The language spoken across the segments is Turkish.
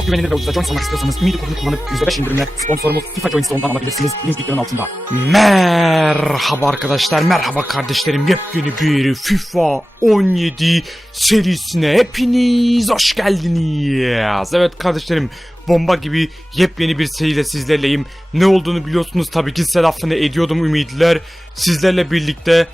Çok güvenilir ve ucuza joins almak istiyorsanız Ümidi kodunu kullanıp %5 indirimle sponsorumuz FIFA Joins Stone'dan alabilirsiniz. Link videonun altında. Merhaba arkadaşlar, merhaba kardeşlerim. Yepyeni bir FIFA 17 serisine hepiniz hoş geldiniz. Evet kardeşlerim, bomba gibi yepyeni bir seriyle sizlerleyim. Ne olduğunu biliyorsunuz tabii ki size lafını ediyordum ümitler. Sizlerle birlikte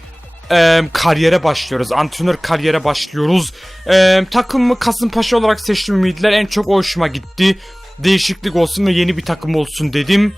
e, kariyere başlıyoruz. Antrenör kariyere başlıyoruz. E, takımımı Kasımpaşa olarak seçtim ümitler. En çok o hoşuma gitti. Değişiklik olsun ve yeni bir takım olsun dedim.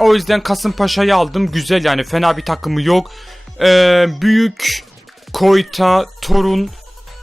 O yüzden Kasımpaşa'yı aldım. Güzel yani fena bir takımı yok. Ee, büyük Koyta, Torun,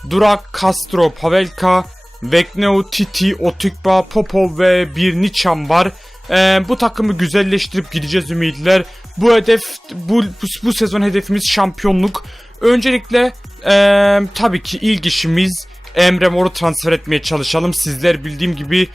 Durak, Castro, Pavelka, Vekneo, Titi, Otikba, Popov ve bir Niçam var. Ee, bu takımı güzelleştirip gideceğiz ümitler. Bu hedef, bu, bu, bu sezon hedefimiz şampiyonluk. Öncelikle ee, tabii ki ilk işimiz Emre Mor'u transfer etmeye çalışalım. Sizler bildiğim gibi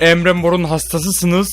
Emre Mor'un hastasısınız.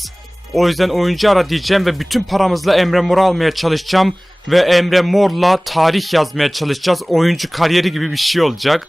O yüzden oyuncu ara diyeceğim ve bütün paramızla Emre Mor'u almaya çalışacağım. Ve Emre Mor'la tarih yazmaya çalışacağız. Oyuncu kariyeri gibi bir şey olacak.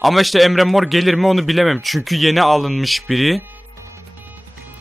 Ama işte Emre Mor gelir mi onu bilemem. Çünkü yeni alınmış biri.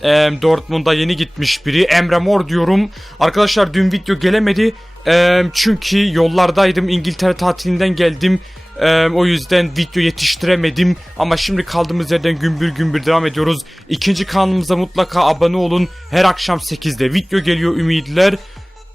Ee, Dortmund'a yeni gitmiş biri. Emre Mor diyorum. Arkadaşlar dün video gelemedi. Ee, çünkü yollardaydım. İngiltere tatilinden geldim. Ee, o yüzden video yetiştiremedim. Ama şimdi kaldığımız yerden gümbür gümbür devam ediyoruz. İkinci kanalımıza mutlaka abone olun. Her akşam 8'de video geliyor ümitler.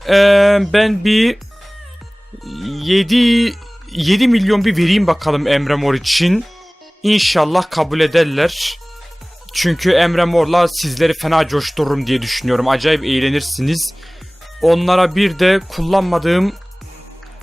Ee, ben bir 7 7 milyon bir vereyim bakalım Emre Mor için. İnşallah kabul ederler. Çünkü Emre Mor'la sizleri fena coştururum diye düşünüyorum. Acayip eğlenirsiniz. Onlara bir de kullanmadığım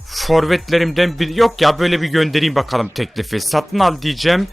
forvetlerimden bir yok ya böyle bir göndereyim bakalım teklifi. Satın al diyeceğim.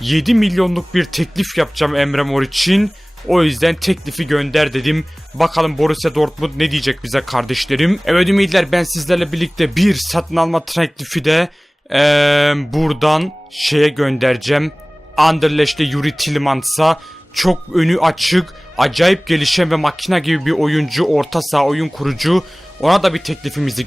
7 milyonluk bir teklif yapacağım Emre Mor için. O yüzden teklifi gönder dedim. Bakalım Borussia Dortmund ne diyecek bize kardeşlerim. Evet ümitler ben sizlerle birlikte bir satın alma teklifi de eee, buradan şeye göndereceğim. Anderlecht'te Yuri Tillmans'a çok önü açık, acayip gelişen ve makina gibi bir oyuncu, orta saha oyun kurucu. Ona da bir teklifimizi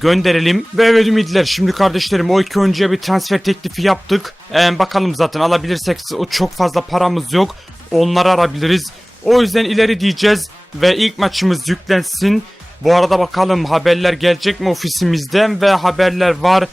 gönderelim. Ve evet ümitler şimdi kardeşlerim o iki oyuncuya bir transfer teklifi yaptık. Ee, bakalım zaten alabilirsek o çok fazla paramız yok. Onları arabiliriz. O yüzden ileri diyeceğiz ve ilk maçımız yüklensin. Bu arada bakalım haberler gelecek mi ofisimizden ve haberler var.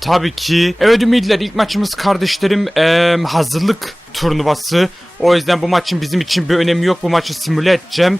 Tabii ki. Evet ümitler ilk maçımız kardeşlerim eee, hazırlık turnuvası. O yüzden bu maçın bizim için bir önemi yok. Bu maçı simüle edeceğim.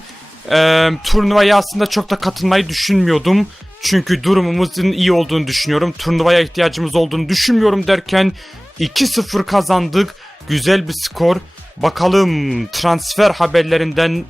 Eee turnuvaya aslında çok da katılmayı düşünmüyordum. Çünkü durumumuzun iyi olduğunu düşünüyorum. Turnuvaya ihtiyacımız olduğunu düşünmüyorum derken 2-0 kazandık. Güzel bir skor. Bakalım transfer haberlerinden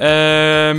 eee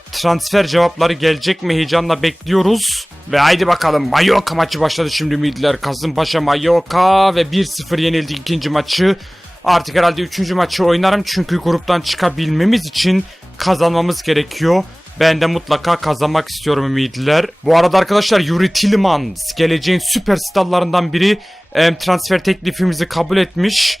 transfer cevapları gelecek mi heyecanla bekliyoruz. Ve haydi bakalım Mallorca maçı başladı şimdi ümitler. Kasımpaşa Mallorca ve 1-0 yenildi ikinci maçı. Artık herhalde üçüncü maçı oynarım çünkü gruptan çıkabilmemiz için kazanmamız gerekiyor. Ben de mutlaka kazanmak istiyorum ümitler. Bu arada arkadaşlar Yuri Tillmans geleceğin süperstarlarından biri transfer teklifimizi kabul etmiş.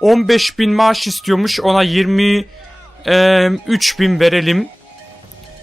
15 bin maaş istiyormuş ona 23 bin verelim.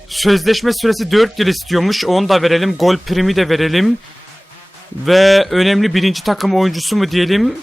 Sözleşme süresi 4 yıl istiyormuş. Onu da verelim. Gol primi de verelim. Ve önemli birinci takım oyuncusu mu diyelim?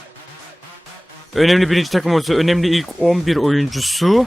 Önemli birinci takım oyuncusu. Önemli ilk 11 oyuncusu.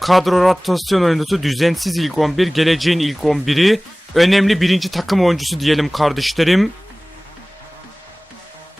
Kadro rotasyon oyuncusu. Düzensiz ilk 11. Geleceğin ilk 11'i. Önemli birinci takım oyuncusu diyelim kardeşlerim.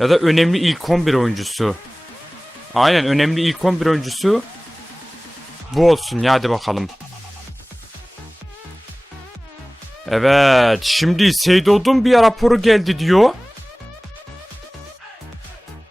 Ya da önemli ilk 11 oyuncusu. Aynen önemli ilk 11 oyuncusu. Bu olsun ya hadi bakalım. Evet şimdi Seydod'un bir raporu geldi diyor.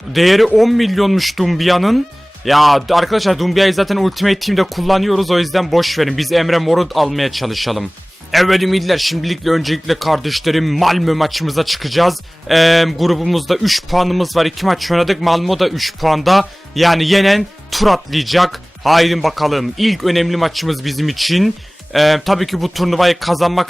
Değeri 10 milyonmuş Dumbia'nın. Ya arkadaşlar Dumbia'yı zaten Ultimate Team'de kullanıyoruz o yüzden boş verin. Biz Emre Mor'u almaya çalışalım. Evet ümitler şimdilikle öncelikle kardeşlerim Malmö maçımıza çıkacağız. Ee, grubumuzda 3 puanımız var. 2 maç oynadık. Malmö da 3 puanda. Yani yenen tur atlayacak. Haydi bakalım. İlk önemli maçımız bizim için. Ee, tabii ki bu turnuvayı kazanmak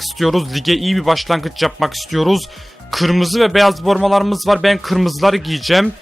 istiyoruz. Lige iyi bir başlangıç yapmak istiyoruz. Kırmızı ve beyaz formalarımız var. Ben kırmızıları giyeceğim.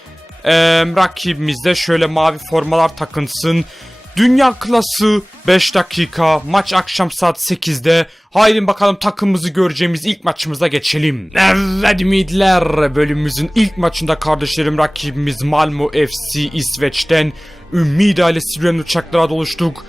Ee, rakibimizde şöyle mavi formalar takınsın. Dünya klası 5 dakika. Maç akşam saat 8'de. Haydi bakalım takımımızı göreceğimiz ilk maçımıza geçelim. Evet ümitler. Bölümümüzün ilk maçında kardeşlerim rakibimiz Malmo FC İsveç'ten Ümid ailesi süren uçaklara doluştuk.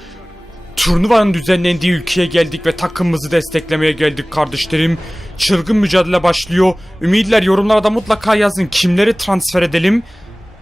Turnuvanın düzenlendiği ülkeye geldik ve takımımızı desteklemeye geldik kardeşlerim. Çılgın mücadele başlıyor. Ümidler yorumlara da mutlaka yazın kimleri transfer edelim.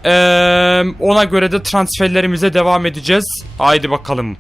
Ee, ona göre de transferlerimize devam edeceğiz. Haydi bakalım.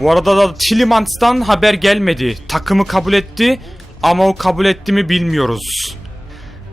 Bu arada da Tillemans'tan haber gelmedi. Takımı kabul etti ama o kabul etti mi bilmiyoruz.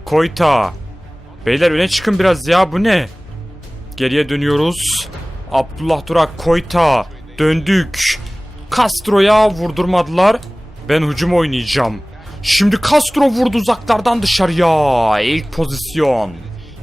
Koyta. Beyler öne çıkın biraz ya bu ne? Geriye dönüyoruz. Abdullah Durak Koyta. Döndük. Castro'ya vurdurmadılar. Ben hücum oynayacağım. Şimdi Castro vurdu uzaklardan dışarıya. İlk pozisyon.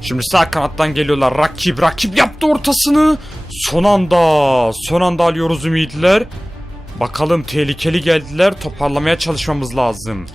Şimdi sağ kanattan geliyorlar. Rakip rakip yaptı ortasını. Son anda son anda alıyoruz ümitler. Bakalım tehlikeli geldiler. Toparlamaya çalışmamız lazım.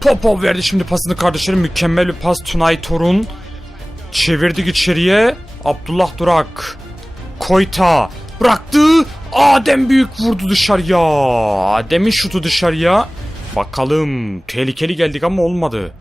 Popov verdi şimdi pasını kardeşlerim. Mükemmel bir pas Tunay Torun. Çevirdik içeriye. Abdullah Durak. Koyta. Bıraktı. Adem Büyük vurdu dışarıya. Adem'in şutu dışarıya. Bakalım. Tehlikeli geldik ama olmadı.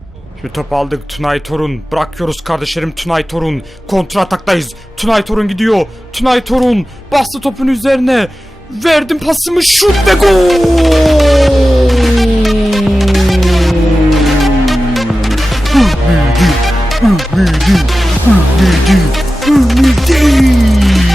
Şimdi top aldık Tunay Torun. Bırakıyoruz kardeşlerim Tunay Torun. Kontra ataktayız. Tunay Torun gidiyor. Tunay Torun bastı topun üzerine. Verdim pasımı şut ve gol!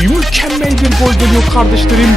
Mükemmel bir gol geliyor kardeşlerim.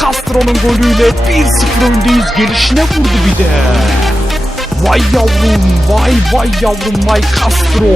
Castro'nun golüyle 1-0 öndeyiz. Gelişine vurdu bir de. Vay yavrum, vay vay yavrum, vay Castro.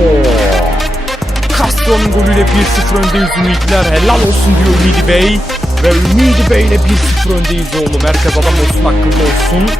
Castro'nun golüyle 1-0 öndeyiz Ümitler. Helal olsun diyor Ümidi Bey. Ve Ümidi Bey ile 1-0 öndeyiz oğlum. Herkes adam olsun, akıllı olsun.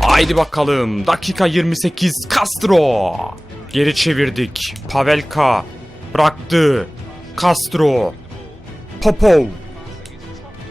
Haydi bakalım. Dakika 28. Castro. Geri çevirdik. Pavelka. Bıraktı. Castro. Popov.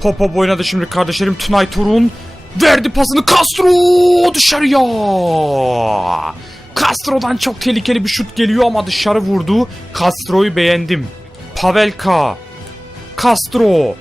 Popov oynadı şimdi kardeşlerim Tunay Turun. Verdi pasını Castro dışarıya. Castro'dan çok tehlikeli bir şut geliyor ama dışarı vurdu. Castro'yu beğendim. Pavelka. Castro.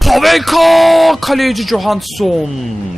Pavelka! Kaleci Johansson.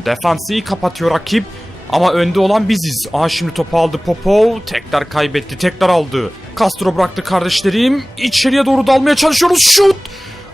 Defansı iyi kapatıyor rakip. Ama önde olan biziz. Aha şimdi topu aldı Popov. Tekrar kaybetti. Tekrar aldı. Castro bıraktı kardeşlerim. İçeriye doğru dalmaya çalışıyoruz. Şut!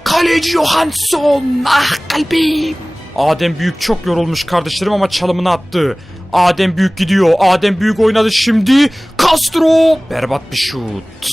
Kaleci Johansson. Ah kalbim. Adem Büyük çok yorulmuş kardeşlerim ama çalımını attı. Adem Büyük gidiyor. Adem Büyük oynadı şimdi. Castro. Berbat bir şut.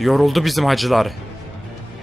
Yoruldu bizim hacılar.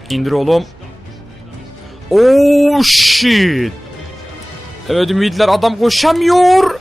İndir oğlum. Oh shit. Evet ümitler adam koşamıyor.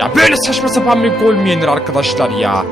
Ya böyle saçma sapan bir gol mü yenir arkadaşlar ya?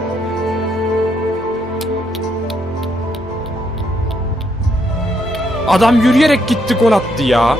Adam yürüyerek gitti gol attı ya.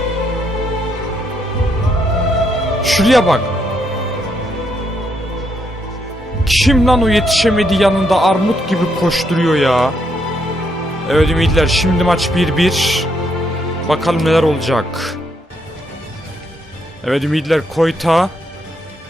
Şuraya bak. Kim lan o yetişemedi yanında armut gibi koşturuyor ya. Evet ümitler şimdi maç 1-1. Bakalım neler olacak. Evet ümitler Koyta.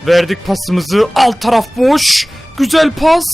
Verdik pasımızı. Alt taraf boş. Güzel pas.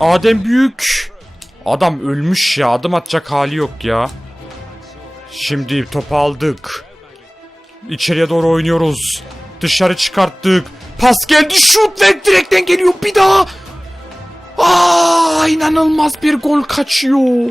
Adem Büyük. Adam ölmüş ya. Adım atacak hali yok ya. Şimdi topu aldık. İçeriye doğru oynuyoruz. Dışarı çıkarttık. Pas geldi şut ve direkten geliyor bir daha. Aa, inanılmaz bir gol kaçıyor.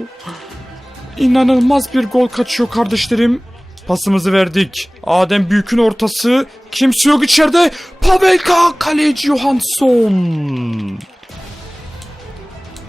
İnanılmaz bir gol kaçıyor kardeşlerim. Pasımızı verdik. Adem Büyük'ün ortası. Kimse yok içeride. Pavelka kaleci Johansson.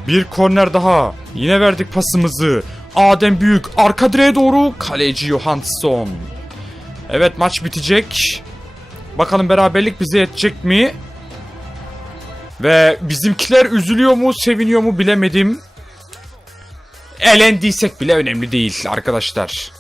Bir korner daha. Yine verdik pasımızı. Adem Büyük arka direğe doğru kaleci Johansson. Evet maç bitecek. Bakalım beraberlik bize yetecek mi? Ve bizimkiler üzülüyor mu, seviniyor mu bilemedim. Elendiysek bile önemli değil arkadaşlar.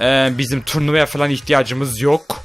Ee, bizim turnuvaya falan ihtiyacımız yok.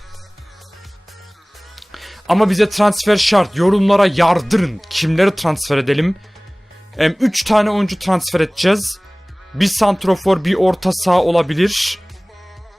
Ama bize transfer şart. Yorumlara yardırın. Kimleri transfer edelim? 3 tane oyuncu transfer edeceğiz. Bir santrofor, bir orta saha olabilir.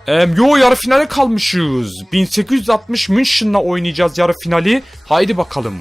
Ee, yo yarı finale kalmışız. 1860 München'la oynayacağız yarı finali. Haydi bakalım.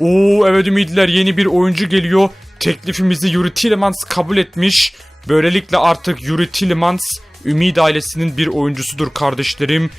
Oo evet ümitler yeni bir oyuncu geliyor. Teklifimizi Yuri Tillemans kabul etmiş. Böylelikle artık Yuri Tillemans Ümid ailesinin bir oyuncusudur kardeşlerim.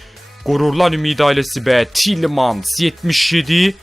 Gururlan Ümid ailesi be. Tillemans 77.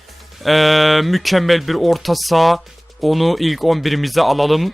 Ee, mükemmel bir orta saha. Onu ilk 11'imize alalım.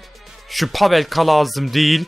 Şu Pavelka lazım değil.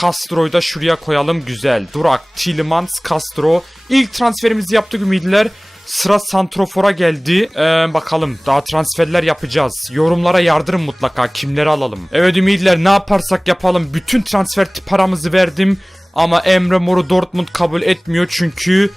Castro'yu da şuraya koyalım güzel. Durak, Tillemans, Castro. İlk transferimizi yaptık ümidiler. Sıra Santrofor'a geldi. Ee, bakalım daha transferler yapacağız. Yorumlara yardırın mutlaka kimleri alalım. Evet ümidiler ne yaparsak yapalım. Bütün transfer paramızı verdim. Ama Emre Mor'u Dortmund kabul etmiyor çünkü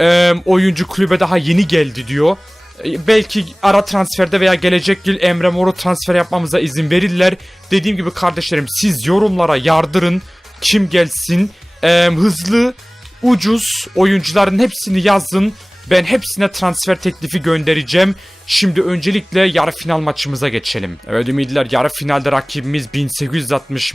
e, oyuncu kulübe daha yeni geldi diyor. E, belki ara transferde veya gelecek yıl Emre Mor'u transfer yapmamıza izin verirler. Dediğim gibi kardeşlerim siz yorumlara yardırın. Kim gelsin? E, hızlı, ucuz oyuncuların hepsini yazın. Ben hepsine transfer teklifi göndereceğim. Şimdi öncelikle yarı final maçımıza geçelim. Evet ümidiler yarı finalde rakibimiz 1860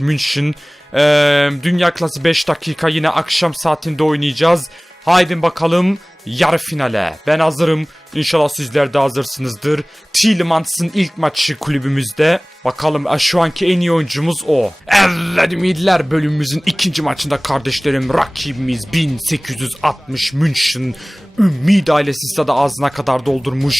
München. Ee, Dünya klası 5 dakika yine akşam saatinde oynayacağız. Haydi bakalım yarı finale. Ben hazırım. İnşallah sizler de hazırsınızdır. Tillemans'ın ilk maçı kulübümüzde. Bakalım e, şu anki en iyi oyuncumuz o. Evet ümidiler bölümümüzün ikinci maçında kardeşlerim rakibimiz 1860 München. Ümid ailesi stadı ağzına kadar doldurmuş.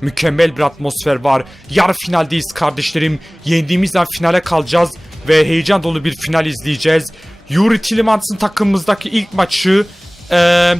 Mükemmel bir atmosfer var. Yarı finaldeyiz kardeşlerim. Yendiğimiz an finale kalacağız. Ve heyecan dolu bir final izleyeceğiz. Yuri Tillemans'ın takımımızdaki ilk maçı ee,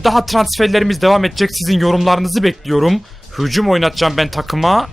daha transferlerimiz devam edecek. Sizin yorumlarınızı bekliyorum. Hücum oynatacağım ben takıma.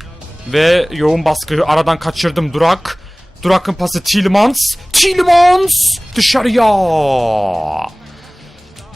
Ve yoğun baskıyı aradan kaçırdım Durak. Durak'ın pası Tillemans. Tillemans! Dışarıya!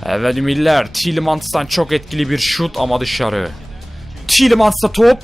Evet miller. Tillemans'tan çok etkili bir şut ama dışarı. Tillemans'ta top.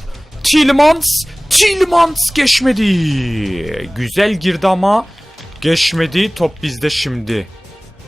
Tillemans! Tillemans geçmedi. Güzel girdi ama geçmedi. Top bizde şimdi.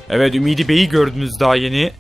Evet Ümidi Bey'i gördünüz daha yeni.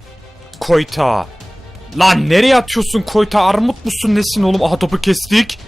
Koyta. Lan nereye atıyorsun Koyta? Armut musun nesin oğlum? Aha topu kestik.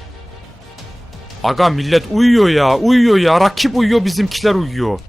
Aga millet uyuyor ya. Uyuyor ya. Rakip uyuyor bizimkiler uyuyor.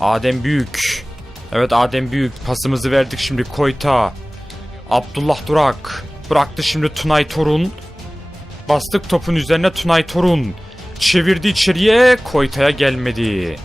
Adem Büyük. Evet Adem Büyük. Pasımızı verdik şimdi Koyta. Abdullah Durak. Bıraktı şimdi Tunay Torun. Bastık topun üzerine Tunay Torun. Çevirdi içeriye. Koyta'ya gelmedi.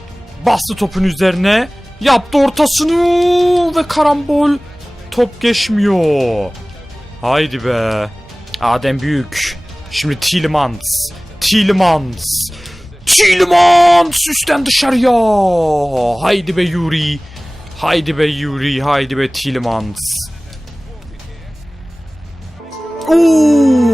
Bastı topun üzerine. Yaptı ortasını ve karambol. Top geçmiyor. Haydi be. Adem Büyük. Şimdi Tillemans. Tillemans. Tillemans üstten dışarıya. Haydi be Yuri. Haydi be Yuri. Haydi be Tillemans.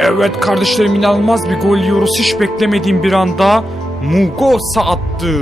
Evet kardeşlerim inanılmaz bir gol yiyoruz. Hiç beklemediğim bir anda Mugosa attı.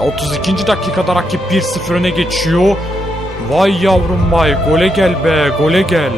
32. dakikada rakip 1-0 öne geçiyor. Vay yavrum vay gole gel be gole gel.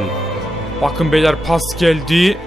Bakın beyler pas geldi.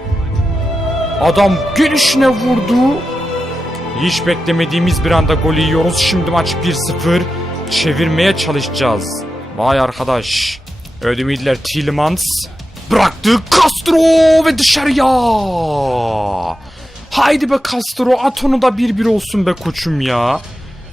Adam gelişine vurdu. Hiç beklemediğimiz bir anda gol yiyoruz. Şimdi maç 1-0. Çevirmeye çalışacağız. Vay arkadaş. Ödemiydiler Tillemans. Bıraktı Castro ve dışarıya. Haydi be Castro at onu da 1-1 olsun be koçum ya.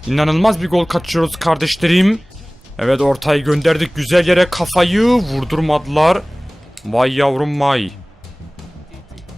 İnanılmaz bir gol kaçırıyoruz kardeşlerim. Evet ortayı gönderdik güzel yere kafayı vurdurmadılar. Vay yavrum vay.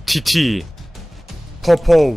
Titi. Popov.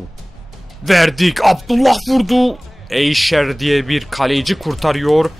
Verdik. Abdullah vurdu. Eyşer diye bir kaleci kurtarıyor.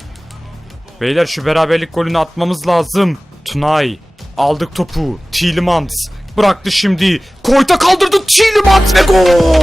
Beyler şu beraberlik golünü atmamız lazım. Tunay. Aldık topu. Tillemans. Bıraktı şimdi. Koyta kaldırdı. Tillemans ve gol.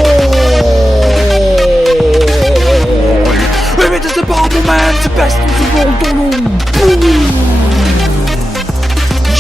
Evet it's about moment. The best of the world. Boom.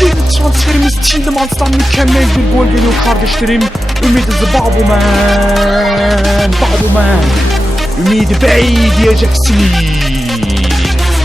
Yeni transferimiz Tillemans'tan mükemmel bir gol geliyor kardeşlerim. Ümit is the Babu Man. Babu Man. Ümidi Bey diyeceksiniz.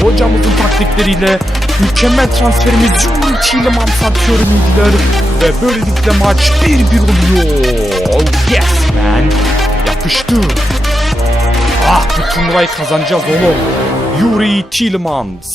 Hocamızın taktikleriyle mükemmel transferimiz Yuri Tillemans atıyor ümidiler. Ve böylelikle maç 1-1 oluyor. Oh yes man. Yapıştı. Ah bu turnuvayı kazanacağız oğlum. Yuri Tillemans.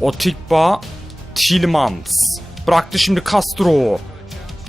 Otikba Tillemans. Bıraktı şimdi Castro.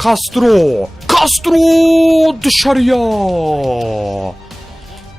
Castro. Castro dışarıya.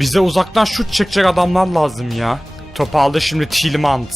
Bize uzaktan şut çekecek adamlar lazım ya. Topu aldı şimdi Tillemans.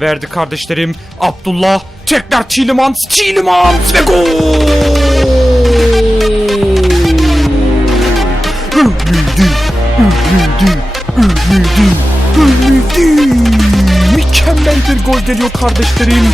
Verdi kardeşlerim. Abdullah. Tekrar Tillemans. Tillemans ve gol. Mükemmel bir gol geliyor kardeşlerim.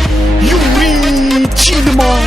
Yuri Tilman.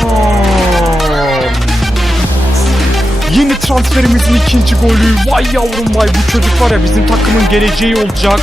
Yeni transferimizin ikinci golü. Vay yavrum vay bu çocuk var ya bizim takımın geleceği olacak.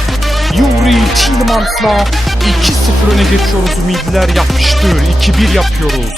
Yuri Tilmans'la 2-0 öne geçiyoruz ümidiler yapıştır. 2-1 yapıyoruz.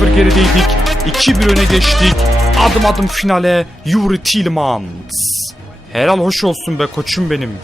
1-0 gerideydik. 2-1 öne geçtik. Adım adım finale Yuri Tilmans. Helal hoş olsun be koçum benim.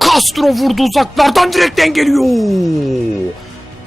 Castro vurdu uzaklardan direkten geliyor.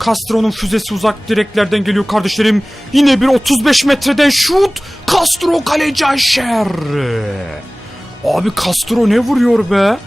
Castro'nun füzesi uzak direklerden geliyor kardeşlerim. Yine bir 35 metreden şut. Castro kaleci Aşer. Abi Castro ne vuruyor be?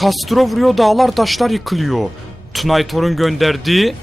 Castro vuruyor dağlar taşlar yıkılıyor. Tunaytor'un gönderdiği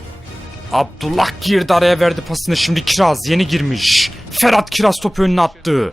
Abdullah girdi araya verdi pasını şimdi Kiraz yeni girmiş. Ferhat Kiraz topu önüne attı.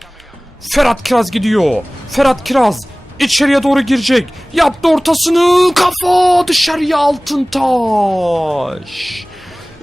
Ferhat Kiraz gidiyor. Ferhat Kiraz içeriye doğru girecek. Yaptı ortasını kafa dışarıya altın taş.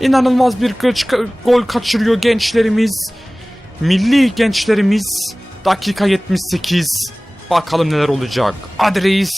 İnanılmaz bir gol kaçırıyor gençlerimiz. Milli gençlerimiz. Dakika 78. Bakalım neler olacak. Hadi reis.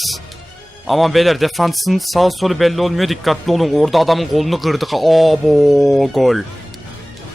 Aman beyler defansın sağ solu belli olmuyor dikkatli olun. Orada adamın kolunu kırdık. Abo gol.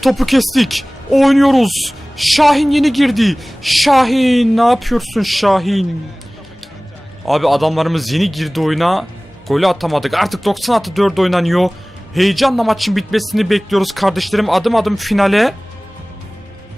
Topu kestik. Oynuyoruz. Şahin yeni girdi. Şahin ne yapıyorsun Şahin? Abi adamlarımız yeni girdi oyuna. Golü atamadık. Artık 90 artı 4 oynanıyor. Heyecanla maçın bitmesini bekliyoruz kardeşlerim. Adım adım finale.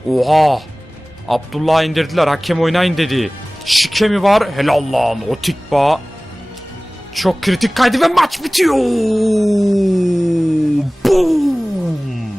Oha. Abdullah indirdiler. Hakem oynayın dedi. Şike mi var? Helal lan. O tikba. Çok kritik kaydı ve maç bitiyor. Boom.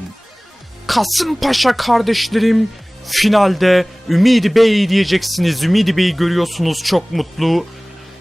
Kasımpaşa kardeşlerim finalde Ümidi Bey diyeceksiniz. Ümidi Bey'i görüyorsunuz çok mutlu.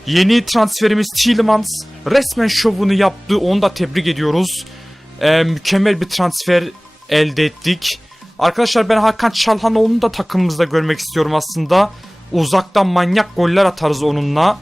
Yeni transferimiz Tielemans resmen şovunu yaptı. Onu da tebrik ediyoruz. Ee, mükemmel bir transfer elde ettik. Arkadaşlar ben Hakan Çalhanoğlu'nu da takımımızda görmek istiyorum aslında. Uzaktan manyak goller atarız onunla.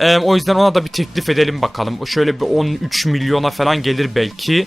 Ee, o yüzden ona da bir teklif edelim bakalım. Şöyle bir 13 milyona falan gelir belki.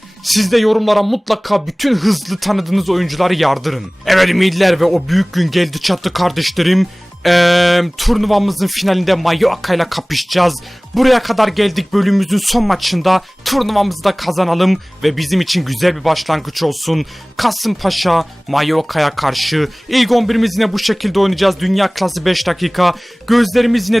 Siz de yorumlara mutlaka bütün hızlı tanıdığınız oyuncuları yardırın. Evet ümidiler ve o büyük gün geldi çattı kardeşlerim. Eee turnuvamızın finalinde Mallorca ile kapışacağız. Buraya kadar geldik bölümümüzün son maçında. Turnuvamızı da kazanalım ve bizim için güzel bir başlangıç olsun. Kasımpaşa Mallorca'ya karşı. İlk 11'imiz yine bu şekilde oynayacağız. Dünya klası 5 dakika. Gözlerimiz yine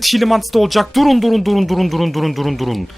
Tillemans'ta olacak. Durun durun durun durun durun durun durun durun.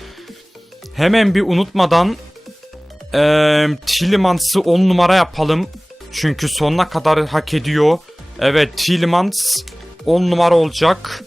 Hemen bir unutmadan ee, Tillemans'ı 10 numara yapalım. Çünkü sonuna kadar hak ediyor. Evet Tillemans 10 numara olacak.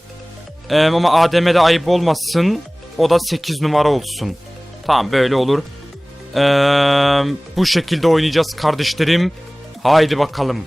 Ee, ama Adem'e de ayıp olmasın. O da 8 numara olsun. Tamam böyle olur. Ee, bu şekilde oynayacağız kardeşlerim. Haydi bakalım.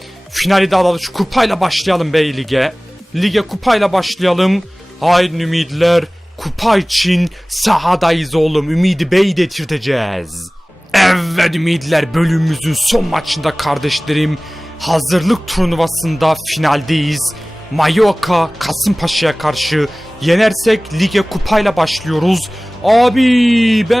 Finali de alalım. Şu kupayla başlayalım bey lige. Lige kupayla başlayalım. Haydi ümidler. Kupa için sahadayız oğlum. Ümidi Bey'i dedirteceğiz. Evet ümidler bölümümüzün son maçında kardeşlerim. Hazırlık turnuvasında finaldeyiz. Mallorca Kasımpaşa'ya karşı yenersek lige kupayla başlıyoruz. Abi ben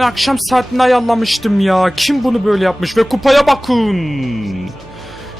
akşam saatini ayarlamıştım ya. Kim bunu böyle yapmış ve kupaya bakın.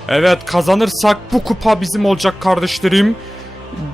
Evet kazanırsak bu kupa bizim olacak kardeşlerim.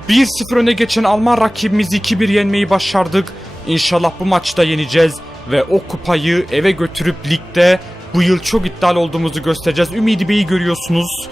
1-0 öne geçen Alman rakibimizi 2-1 yenmeyi başardık. İnşallah bu maçta yeneceğiz ve o kupayı eve götürüp ligde bu yıl çok iddialı olduğumuzu göstereceğiz. Ümidi Bey'i görüyorsunuz.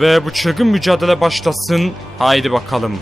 Ve bu çılgın mücadele başlasın. Haydi bakalım.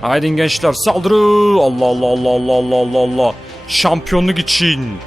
Haydi gençler saldırı. Allah Allah Allah Allah Allah Allah Allah. Şampiyonluk için.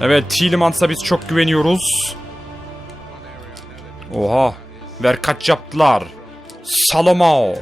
Evet Tielemans'a biz çok güveniyoruz. Oha. Ver kaç yaptılar. Salamao.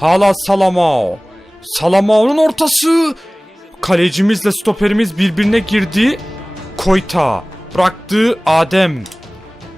Hala Salamao. Salamao'nun ortası. Kalecimizle stoperimiz birbirine girdi. Koyta. Bıraktı Adem.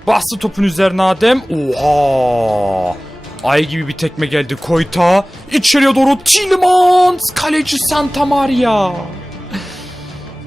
Bastı topun üzerine Adem. Oha. Ay gibi bir tekme geldi Koyta. İçeriye doğru Tillemans. Kaleci Santa Maria.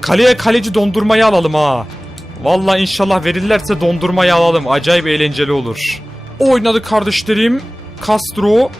Kaleye kaleci dondurmayı alalım ha. Vallahi inşallah verirlerse dondurmayı alalım. Acayip eğlenceli olur. Oynadı kardeşlerim. Castro.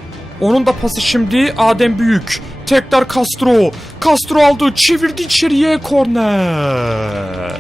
Onun da pası şimdi Adem Büyük. Tekrar Castro. Castro aldı. Çevirdi içeriye korner.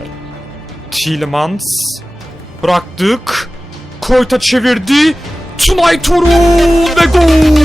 Tillemans. Bıraktık. Koyta çevirdi. Tunay Torun ve gol!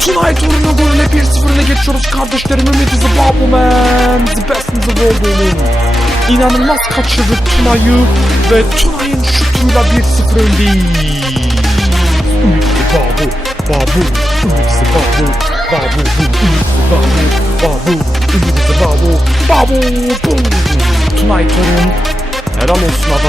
Tunay Torun'la golle 1-0 öne geçiyoruz kardeşlerim. Ümit is a bubble man. The best in the world oğlum. İnanılmaz kaçırdı Tunay'ı ve Tunay'ın şutuyla 1-0 öndeyiz.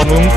Adamım.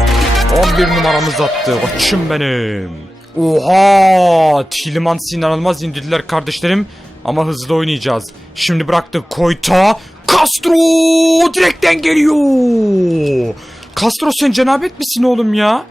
11 numaramız attı. Koçum benim. Oha! Tilmans inanılmaz indirdiler kardeşlerim. Ama hızlı oynayacağız. Şimdi bıraktık Koyta. Castro direkten geliyor. Castro sen cenabet misin oğlum ya?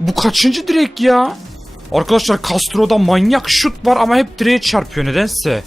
Bu kaçıncı direk ya? Arkadaşlar Castro'da manyak şut var ama hep direğe çarpıyor nedense.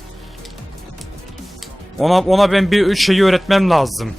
Ona ona ben bir şeyi öğretmem lazım.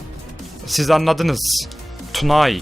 Siz anladınız. Tunay.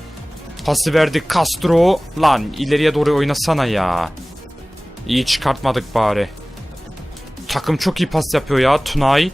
Pası verdi Castro. Lan ileriye doğru oynasana ya. İyi çıkartmadık bari. Takım çok iyi pas yapıyor ya Tunay.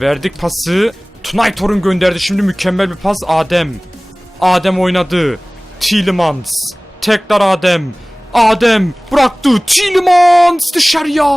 Verdik pası. Tunay Torun gönderdi şimdi mükemmel bir pas Adem. Adem oynadı. Tielemans. Tekrar Adem. Adem bıraktı. Tielemans dışarıya.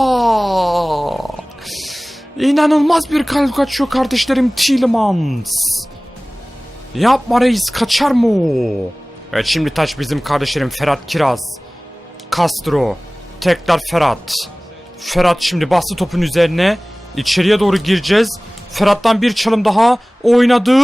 İnanılmaz bir kalp kaçıyor kardeşlerim Tielemans. Yapma reis kaçar mı o? Evet şimdi taç bizim kardeşlerim Ferhat Kiraz. Castro. Tekrar Ferhat. Ferhat şimdi bastı topun üzerine. İçeriye doğru gireceğiz. Ferhat'tan bir çalım daha oynadı.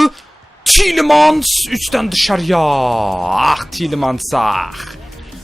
Tielemans üstten dışarıya. Ah Tielemans ah.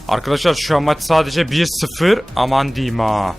Arkadaşlar şu an maç sadece 1-0. Aman diyeyim ha.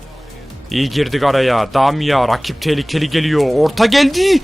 İyi girdik araya. Damia rakip tehlikeli geliyor. Orta geldi.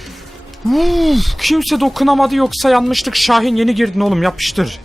Uf, kimse dokunamadı yoksa yanmıştık. Şahin yeni girdin oğlum yapıştır.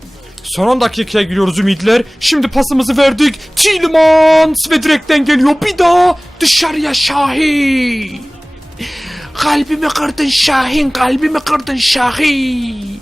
Son 10 dakikaya giriyoruz Ümitler. Şimdi pasımızı verdik. Tielemans ve direkten geliyor. Bir daha dışarıya Şahin. Kalbimi kırdın Şahin. Kalbimi kırdın Şahin.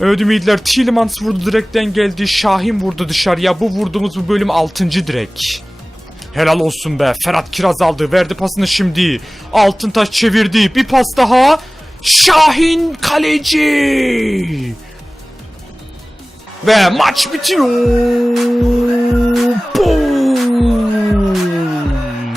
Evet Ümitler Tielemans vurdu direkten geldi. Şahin vurdu dışarıya. Bu vurduğumuz bu bölüm 6. direk. Helal olsun be. Ferhat Kiraz aldı. Verdi pasını şimdi. Altıntaş çevirdi. Bir pas daha. Şahin kaleci. Ve maç bitiyor. Boom.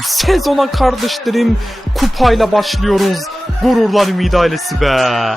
Sezona kardeşlerim kupayla başlıyoruz. Gururlar Ümit ailesi be.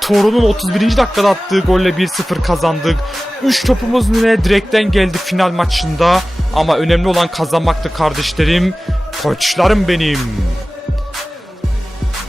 Torun'un 31. dakikada attığı golle 1-0 kazandık. 3 topumuz yine direkten geldi final maçında. Ama önemli olan kazanmaktı kardeşlerim. Koçlarım benim.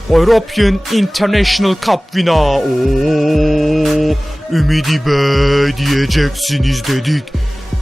European International Cup winner. Oo, Ümidi Bey diyeceksiniz dedik.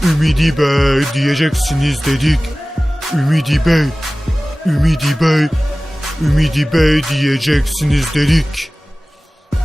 Ümidi Bey diyeceksiniz dedik. Ümidi Bey, Ümidi Bey, Ümidi Bey diyeceksiniz dedik.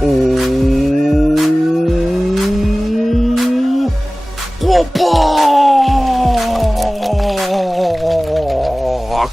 Oo!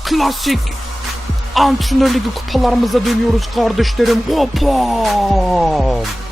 Klasik Antrenör Ligi kupalarımıza dönüyoruz kardeşlerim. Hoppa!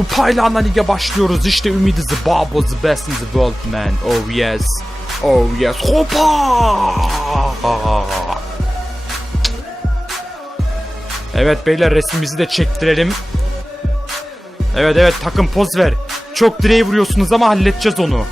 Kupayla ana lige başlıyoruz. İşte Ümit is the was the best in the world man. Oh yes. Oh yes. Hoppa! Evet beyler resmimizi de çektirelim. Evet evet takım poz ver. Çok direğe vuruyorsunuz ama halledeceğiz onu.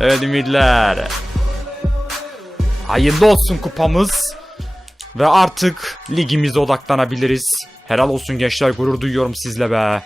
Evet ümitler. Hayırlı olsun kupamız. Ve artık ligimize odaklanabiliriz. Helal olsun gençler gurur duyuyorum sizle be.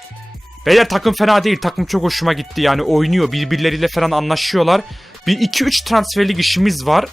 Beyler takım fena değil. Takım çok hoşuma gitti. Yani oynuyor. Birbirleriyle falan anlaşıyorlar. Bir 2-3 transferlik işimiz var.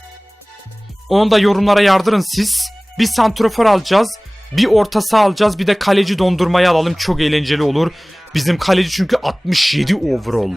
Onu da yorumlara yardırın siz. Bir santrofor alacağız. Bir orta saha alacağız. Bir de kaleci dondurmayı alalım. Çok eğlenceli olur. Bizim kaleci çünkü 67 overall.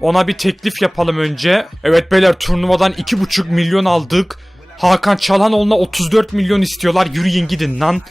Ona bir teklif yapalım önce. Evet beyler turnuvadan 2,5 milyon aldık. Hakan Çalhanoğlu'na 34 milyon istiyorlar. Yürüyün gidin lan.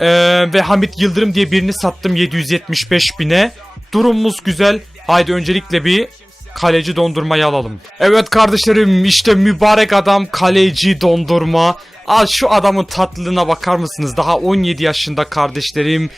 Ee, ve Hamit Yıldırım diye birini sattım 775 bine. Durumumuz güzel. Haydi öncelikle bir kaleci dondurmayı alalım. Evet kardeşlerim işte mübarek adam kaleci dondurma. Al şu adamın tatlılığına bakar mısınız? Daha 17 yaşında kardeşlerim.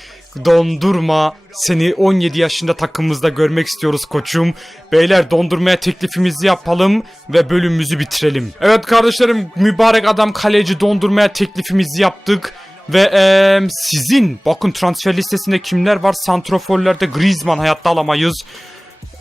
Dondurma seni 17 yaşında takımımızda görmek istiyoruz koçum. Beyler dondurmaya teklifimizi yapalım ve bölümümüzü bitirelim. Evet kardeşlerim mübarek adam kaleci dondurmaya teklifimizi yaptık. Ve eee, sizin bakın transfer listesinde kimler var? Santroforlerde Griezmann hayatta alamayız.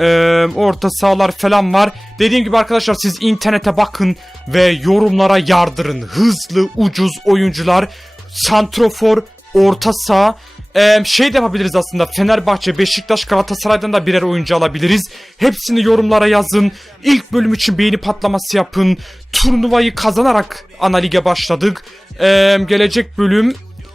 Eee, orta sahalar falan var. Dediğim gibi arkadaşlar siz internete bakın ve yorumlara yardırın. Hızlı, ucuz oyuncular, santrofor, orta saha. Eee, şey de yapabiliriz aslında. Fenerbahçe, Beşiktaş, Galatasaray'dan da birer oyuncu alabiliriz. Hepsini yorumlara yazın. İlk bölüm için beğeni patlaması yapın. Turnuvayı kazanarak ana lige başladık. Eee, gelecek bölüm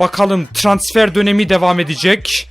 bakalım transfer dönemi devam edecek.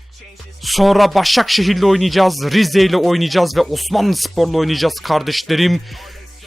Sonra Başakşehir'le oynayacağız, Rize ile oynayacağız ve Osmanlı Spor'la oynayacağız kardeşlerim.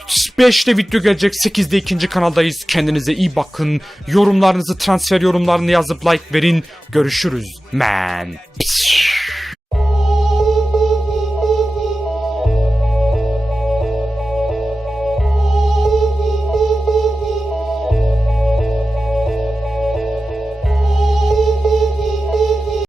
5'te video gelecek, 8'de ikinci kanaldayız. Kendinize iyi bakın. Yorumlarınızı, transfer yorumlarını yazıp like verin. Görüşürüz. Man. Pişt.